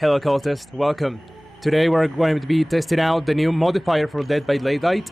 Hello cultist, welcome. Today we're going to be testing out the new modifier for Dead by Daylight,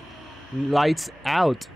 Lights Out.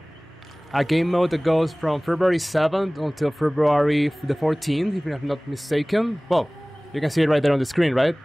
A game mode that goes from February 7th until February the 14th, if I'm not mistaken. Well, you can see it right there on the screen, right?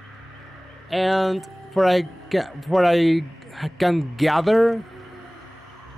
And for I, for I can gather,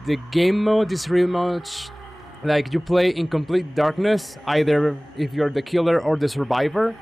the game mode is really much like you play in complete darkness, either if you're the killer or the survivor.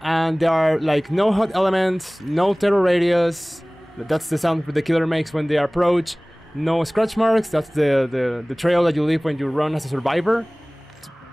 And there are like no hot elements, no terror radius. That's the sound the killer makes when they approach. No scratch marks. That's the, the, the trail that you leave when you run as a survivor.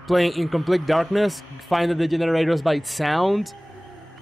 Playing in complete darkness, finding the generators by sound,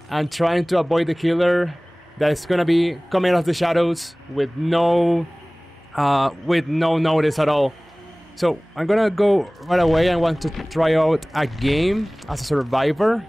and trying to avoid the killer that's gonna be coming out of the shadows with no uh, with no notice at all. So I'm gonna go right away. I want to try out a game as a survivor.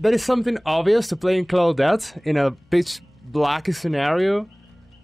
That is something obvious to play in Claudette in a pitch black scenario,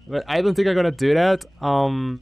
but I don't think I'm gonna do that. Um,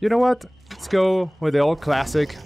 you know what? Let's go with the old classic,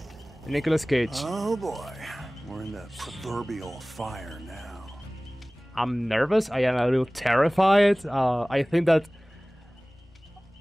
Nicolas Cage. Oh boy, we're in the proverbial fire now. I'm nervous. I am a little terrified. Uh, I think that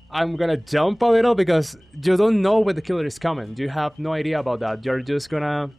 I'm gonna jump a little because you don't know where the killer is coming. You have no idea about that. You're just gonna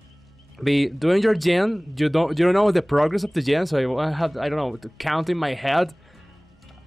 be doing your gen. You don't you don't know the progress of the gen, so I have I don't know to count in my head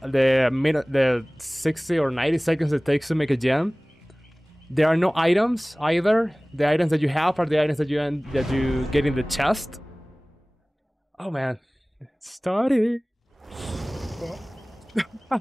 the minute the 60 or 90 seconds it takes to make a gen. There are no items either. The items that you have are the items that you end, that you get in the chest. Oh man, starting.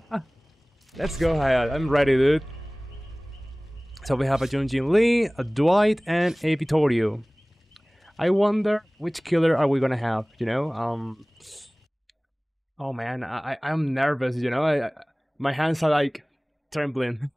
Let's go, Hayat. I'm ready, dude. So we have a Yun-Jin Lee, a Dwight, and a Vittorio. I wonder which killer are we gonna have, you know? Um. Oh man, I, I am nervous, you know? I, I, my hands are like trembling.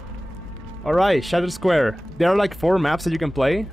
Alright, Shadow Square. There are like four maps that you can play.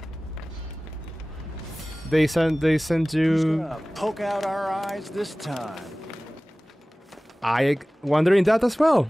They send they send you poke out our eyes this time. I wondering that as well.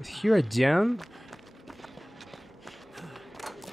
Is here a gem?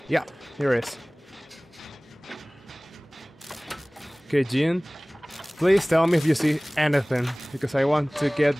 Yeah, here is. Okay, Jean. Please tell me if you see anything, because I want to get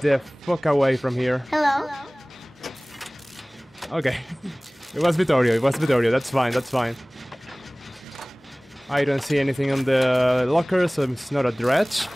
the fuck away from here. Hello? Okay. it was Vittorio, it was Vittorio, that's fine, that's fine. I don't see anything on the locker, so it's not a dredge.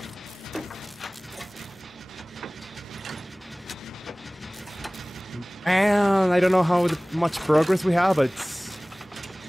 And I don't know how much progress we have, but it's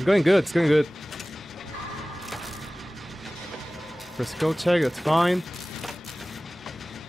going good, it's going good. Press go check, that's fine.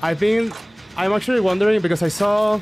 I've been... I'm actually wondering, because I saw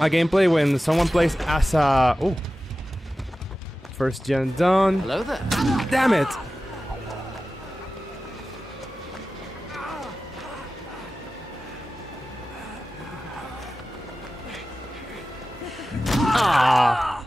a gameplay when someone plays as a... Oh. First gen done. Hello there. Damn it! Ah!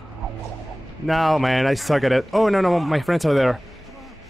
No, man, I suck at it. Oh, no, no, my friends are there.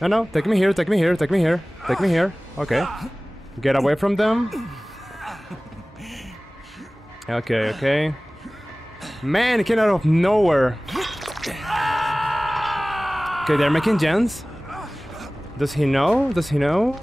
No, no, take me here, take me here, take me here, take me here. Okay. Get away from them. Okay, okay. Man, it came out of nowhere. Okay, they're making gens. Does he know? Does he know?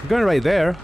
I'm going right there.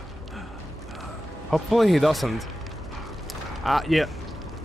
Hopefully he doesn't. Ah, uh, yeah.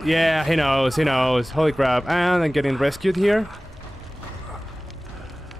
Yeah, he knows, he knows. Holy crap. And I'm getting rescued here.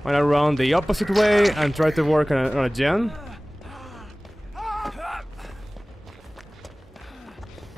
Gonna run the opposite way and try to work on a, on a gen.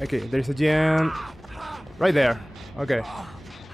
Okay, there's a gen. Right there. Okay.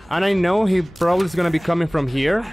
And I know he probably is gonna be coming from here.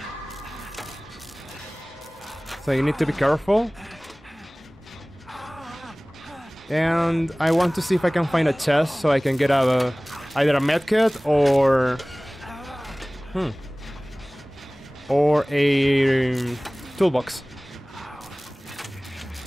So you need to be careful. And I want to see if I can find a chest so I can get out a, either a medkit or... Hmm. Or a toolbox.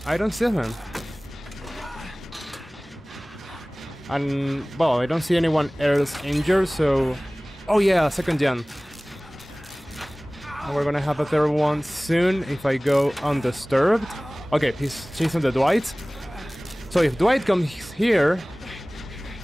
I don't see him. And, well, I don't see anyone else injured, so... Oh yeah, second gen. And we're gonna have a third one soon if I go undisturbed. Okay, he's chasing the Dwight. So if Dwight comes here,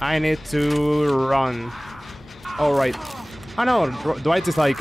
I need to run. Alright. I ah, know, Dwight is like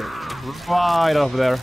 right over there.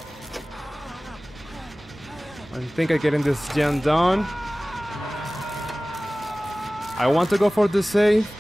I think I'm getting this gen done. I want to go for the save,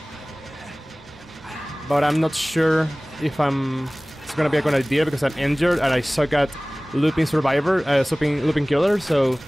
but I'm not sure if I'm. It's gonna be a good idea because I'm injured and I suck at looping survivor, uh, looping looping killer. So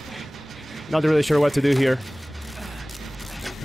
not really sure what to do here.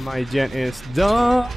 My gen is done,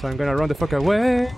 so I'm gonna run the fuck away.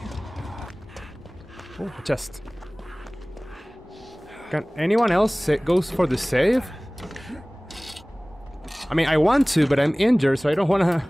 Oh, chest. Can anyone else goes for the save? I mean, I want to, but I'm injured, so I don't wanna.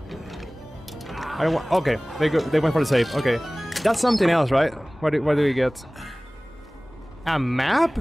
I don't want. Okay, they go. They went for the save. Okay, that's something else, right? What do, what do we get? A map?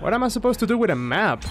What am I supposed to do with a map?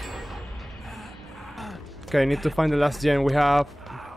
Okay, I need to find the last gen. We have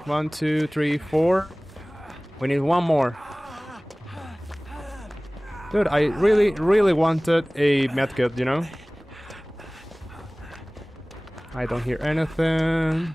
one, two, three, four. We need one more. Dude, I really, really wanted a medkit, you know? I don't hear anything.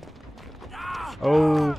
Oh.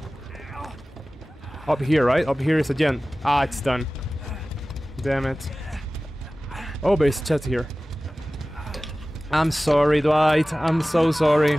Up here, right? Up here is a gen. Ah, it's done. Damn it. Oh, but it's chat here. I'm sorry, Dwight. I'm so sorry.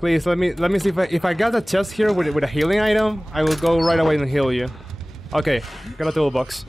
Please let me let me see if I if I got a chest here with with a healing item, I will go right away and heal you. Okay, got a toolbox.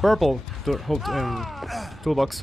Purple to, hold, um, toolbox.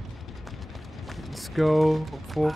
Let's go for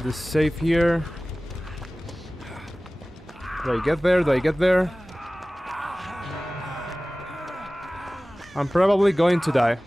the safe here. Do I get there? Do I get there? I'm probably going to die.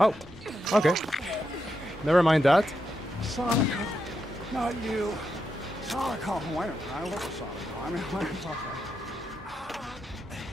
Oh, okay. Never mind that. Sonic, not you. Sonic, wait a minute. I at Sonic. I mean, it's okay.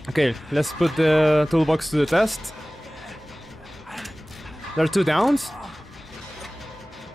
Okay, let's put the toolbox to the test. There are two downs?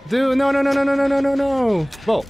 Dude, no, no, no, no, no, no, no, no, no. Well.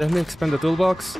Let me expand the toolbox.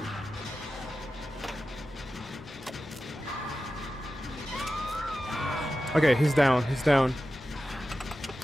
Okay, he's down, he's down.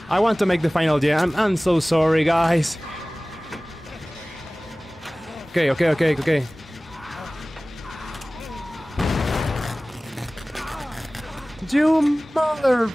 I want to make the final jam. I'm so sorry, guys. Okay, okay, okay, okay. You mother...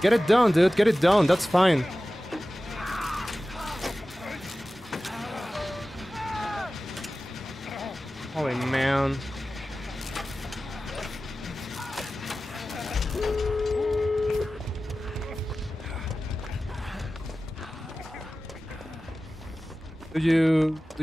Get it done, dude. Get it done. That's fine.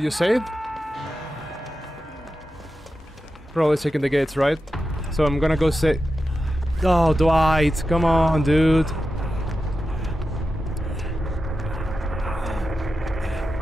You do you save? Probably taking the gates, right? So I'm gonna go say. Oh, Dwight, come on, dude. Come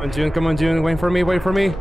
on, June, come on, June, wait for me, wait for me.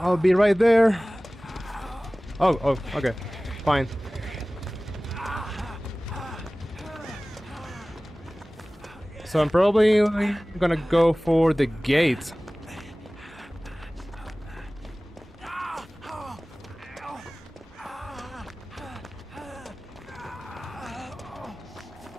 I'll be right there. Oh, oh, okay, fine. So I'm probably gonna go for the gate.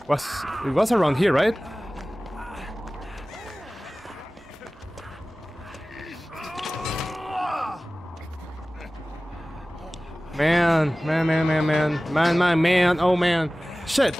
Was it was around here, right? Man, man, man, man, man, man, man, man, oh man, shit!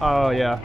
Oh, yeah.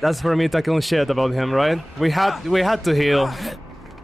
That's for me talking shit about him, right? We had we had to heal.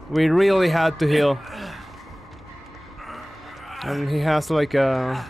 We really had to heal. And he has like a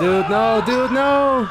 Dude, no, dude, no!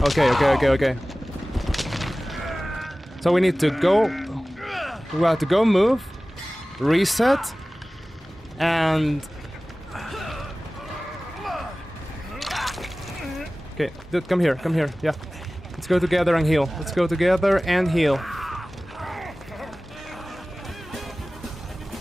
Okay, okay, okay, okay. So we need to go. We have to go move, reset, and. Okay, dude, come here, come here. Yeah. Let's go together and heal. Let's go together and heal.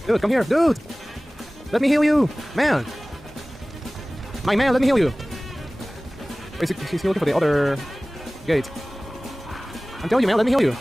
Dude, come here, dude! Let me heal you! Man! My man, let me heal you! Wait, he's looking for the other gate. I'm telling you, man, let me heal you.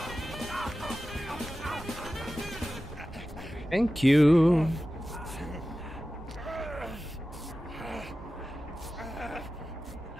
Thank you.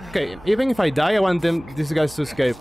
Okay, even if I die, I want them, these guys to escape.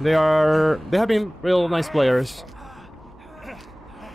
They are, they have been real nice players.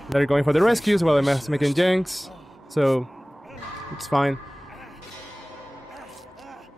They're going for the rescues while I'm making janks, so it's fine.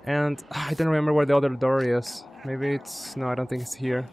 And I don't remember where the other door is. Maybe it's, no, I don't think it's here.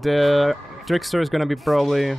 The trickster is gonna be probably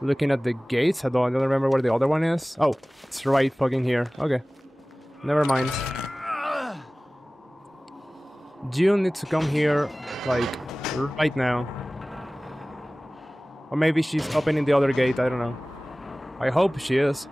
looking at the gates. I don't, I don't remember where the other one is. Oh, it's right fucking here. Okay. Never mind. June needs to come here, like, right now. Or maybe she's opening the other gate, I don't know. I hope she is.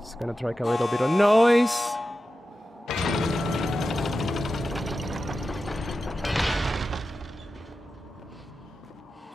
Just gonna try a little bit of noise.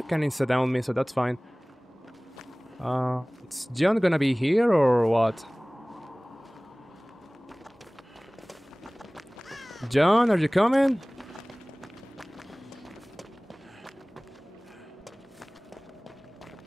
Can insta down me, so that's fine. Uh, is John gonna be here or what? John, are you coming?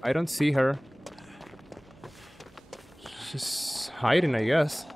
I don't see her. She's hiding, I guess.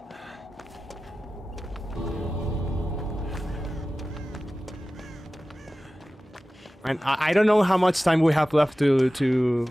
And I, I don't know how much time we have left to to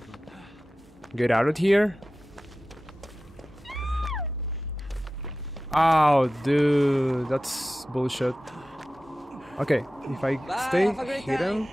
get out of here. Oh, dude, that's bullshit. Okay, if I Bye, stay hidden.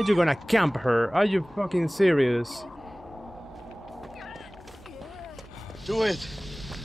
Day. Are you gonna camp her? Are you fucking serious? Do it!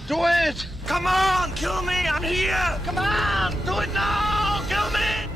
Do it! Come on, kill me! I'm here! Come on, do it now! Kill me!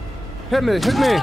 Hit me, hit me!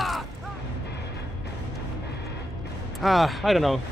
Ah, I don't know.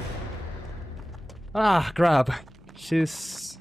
Ah, crap. She's...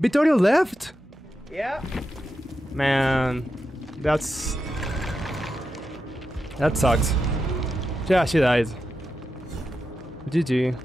Vittorio left? Yeah. Man, that's... That sucks. Yeah, she died. GG.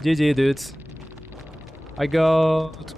GG, dudes. I got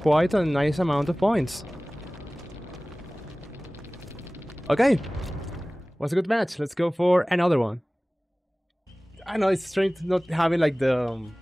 quite a nice amount of points. Okay. Was a good match. Let's go for another one. I know it's strange not having like the um,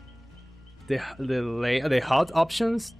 the the lay, the HUD options,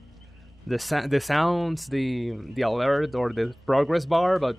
the the sounds, the the alert or the progress bar, but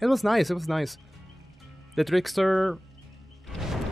it was nice. It was nice. The trickster.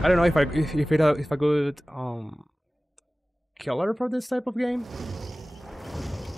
I don't know if I if, it uh, if a good um killer for this type of game.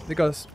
Because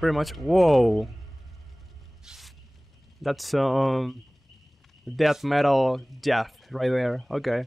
pretty much whoa. That's um death metal death right there. Okay.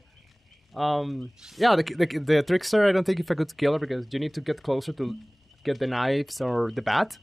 Um yeah the, the, the trickster I don't think if a good killer because you need to get closer to get the knives or the bat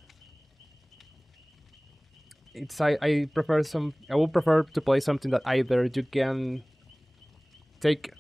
it's I, I prefer some I would prefer to play something that either you can take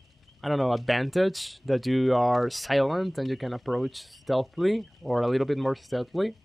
I don't know advantage that you are silent and you can approach stealthily or a little bit more stealthily.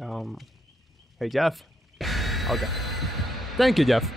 Um, hey Jeff. Okay. Thank you, Jeff.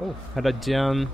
Oh, had a gen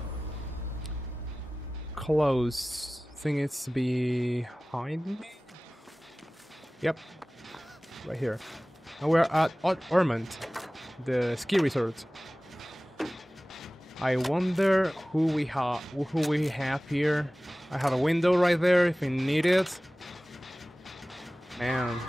close. Think it's behind me. Yep, right here. And we're at Or- Ormond, the ski resort. I wonder who we have who we have here. I have a window right there if we need it. Man.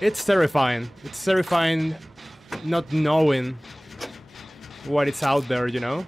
It's terrifying. It's terrifying not knowing what is out there, you know?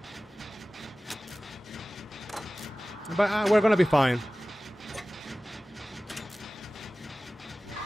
But uh, we're gonna be fine.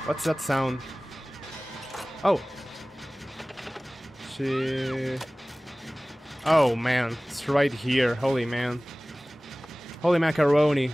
What's that sound? Oh. She... Oh man, it's right here. Holy man. Holy macaroni.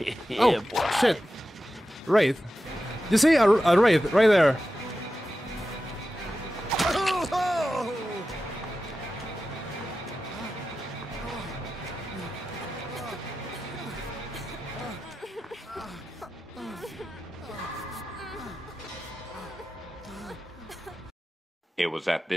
oh, shit. Wraith. You see a, a Wraith right there.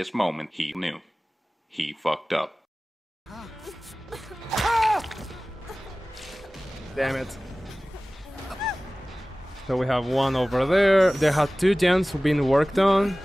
This moment he knew. He fucked up. Damn it. So we have one over there. They have two gens being worked on.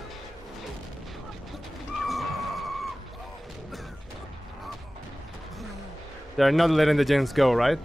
They're not letting the gens go, right?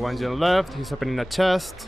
One gen left. He's opening a chest.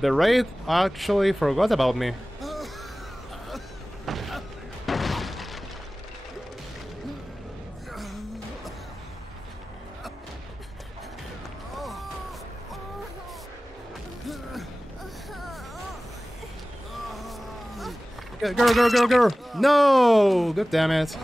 The Wraith actually forgot about me. Go, go, go, go! No! God damn it.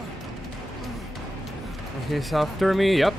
He's after me, yep.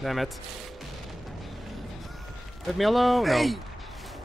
Damn it. Leave me alone? No.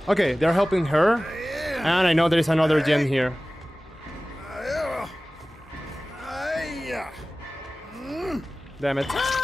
Okay, they're helping her. And I know there is another gen here. Damn it. Ah.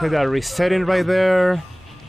They are resetting right there.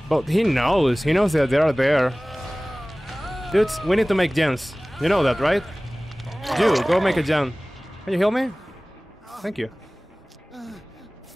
But he knows. He knows that they are there. Dudes, we need to make gens. You know that, right? You, go make a gen. Can you heal me? Thank you.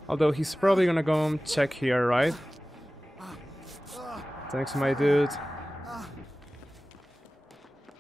Although he's probably gonna go check here, right? Thanks, my dude.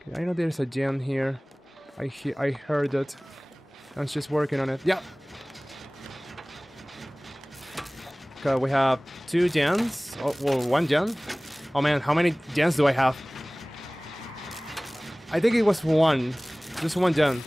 Okay, I know there's a gen here. I he I heard it. I'm just working on it. Yeah. Okay, we have two gens. Oh, well, one gen. Oh man, how many gens do I have? I think it was one. Just one gen.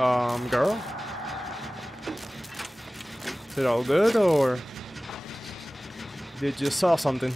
Um, girl? Is it all good or did you saw something?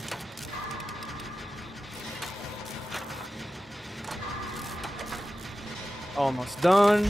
Almost done.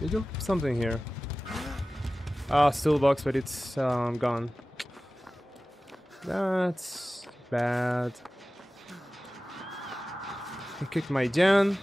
Did you something here? Ah, still box, but it's um, gone. That's bad. I kicked my gen.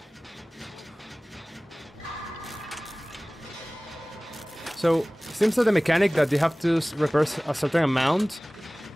So, seems that the mechanic that they have to repair a certain amount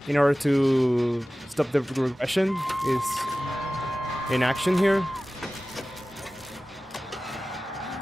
in order to stop the regression is in action here.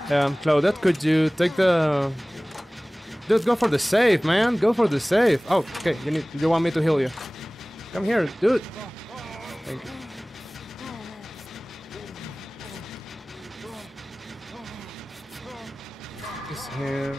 Um, Claudette, could you take the... Dude, go for the save, man. Go for the save. Oh, okay. You need. You want me to heal you? Come here, dude. Thank you. Here.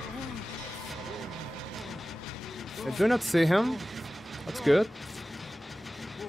I do not see him. That's good.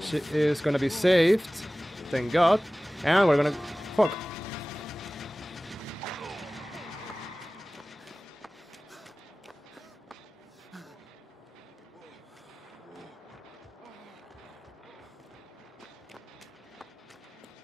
She is gonna be saved. Thank God. And we're gonna... Fuck.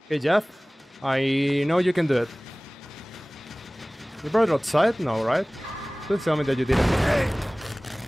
Hey Jeff. I know you can do it. You brought it outside? No, right? Please tell me that you didn't. Hey!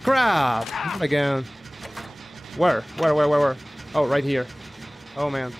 Crap! Again. Where? Where, where, where, where? Oh, right here. Oh, man.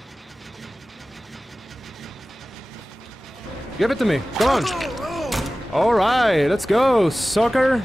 Give it to me. Come on. All right, let's go, soccer.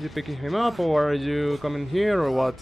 You picking him up or are you coming here or what?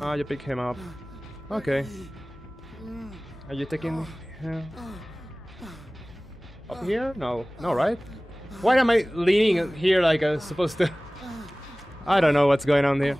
Ah, you pick him up. Okay. Are you taking him up here? No, no, right? Why am I leaning here like I'm supposed to? I don't know what's going on here.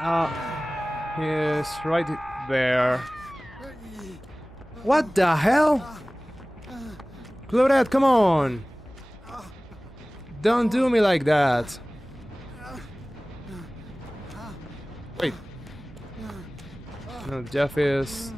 Uh, he's right there. What the hell? Claudette, come on! Don't do me like that. Wait. No, Jeff is...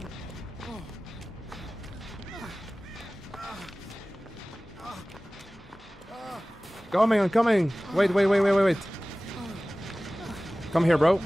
Coming, I'm coming! Wait, wait, wait, wait, wait, wait. Come here, bro.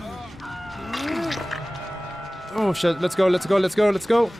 Oh shit, let's go, let's go, let's go, let's go!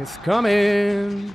It's coming!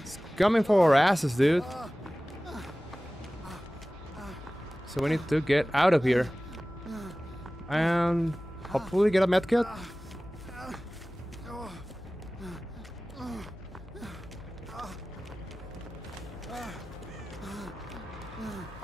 It's coming for our asses, dude. So we need to get out of here. And hopefully get a medkit.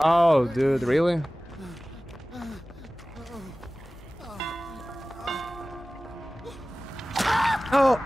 Oh, dude, really? Oh!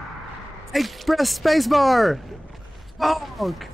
I pressed spacebar! Fuck!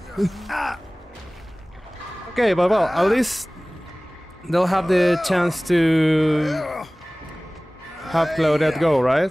okay, but well, at least they'll have the chance to have Claudette go, right?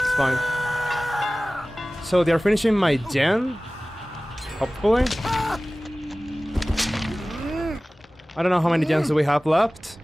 It's fine. So they're finishing my gen? Hopefully? I don't know how many gens do we have left.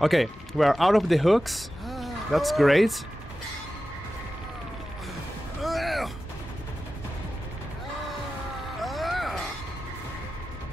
Okay, we are out of the hooks. That's great.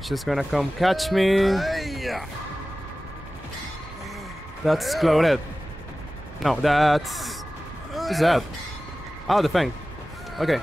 She's gonna come catch me. That's Claudette. No, that's... What's that? Oh, the Feng. Okay.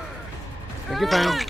Thank you, Feng.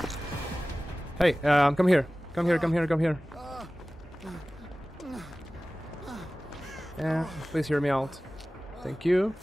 Hey, um, come here. Come here, come here, come here. Yeah, please hear me out. Thank you.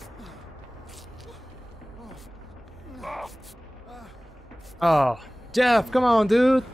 Oh, Jeff, come on, dude.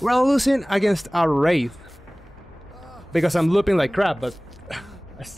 We're losing against a Wraith. Because I'm looping like crap, but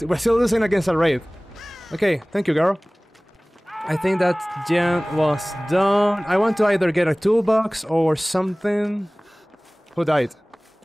we're still losing against a Wraith. Okay, thank you, girl. I think that gen was done. I want to either get a toolbox or something. Who died?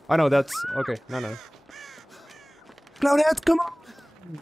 Oh, I know that's okay. No, no. Claudette, come on!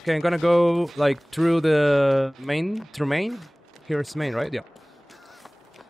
Okay, I'm gonna go like through the main, through main. Here's main, right? Yeah.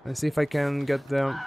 Let's see if I can get them.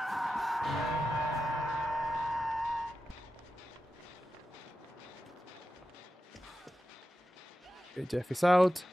Okay, Jeff is out.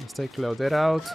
Let's take Claudette out.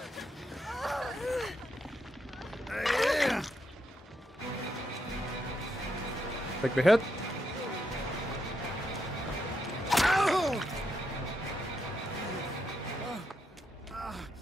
Take the hit.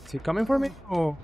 Is he coming for me? Oh.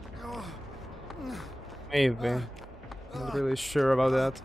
Maybe. Not really sure about that.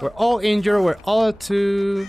We're all injured, we're all two.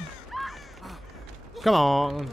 Come on.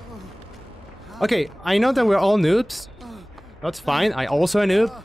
Okay, I know that we're all noobs. That's fine, I also a noob.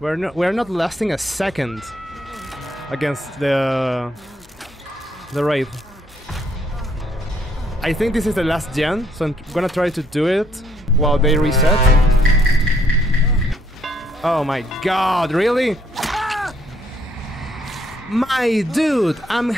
We're not we're not lasting a second against the the Wraith. I think this is the last gen, so I'm gonna try to do it while they reset. Oh my god, really? My dude, I'm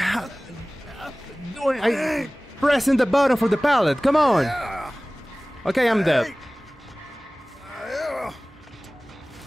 doing I pressing the button for the pallet. Come on. Okay, I'm dead.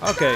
Okay.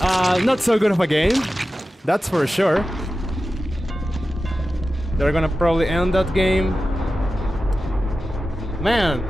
Uh, not so good of a game. That's for sure. They're gonna probably end that game. Man,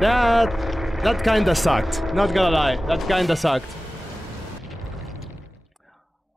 that that kinda sucked. Not gonna lie, that kinda sucked.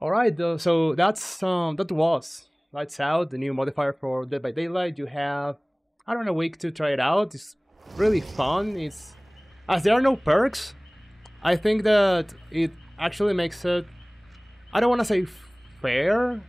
All right. So that's um that was Lights Out, the new modifier for Dead by Daylight. You have I don't know a week to try it out. It's really fun. It's as there are no perks. I think that it actually makes it. I don't want to say fair,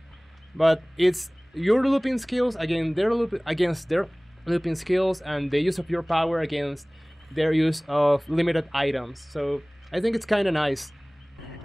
but it's your looping skills again their loop against their looping skills and the use of your power against their use of limited items. So I think it's kind of nice.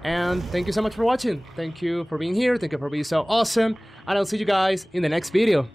And thank you so much for watching. Thank you for being here. Thank you for being so awesome. And I'll see you guys in the next video.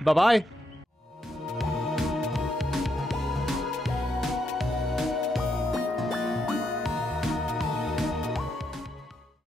Bye bye.